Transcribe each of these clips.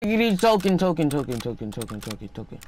You need token, token, token, token, token, token, token.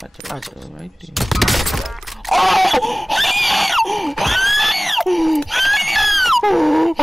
That's it. right there. Oh! oh! oh! oh!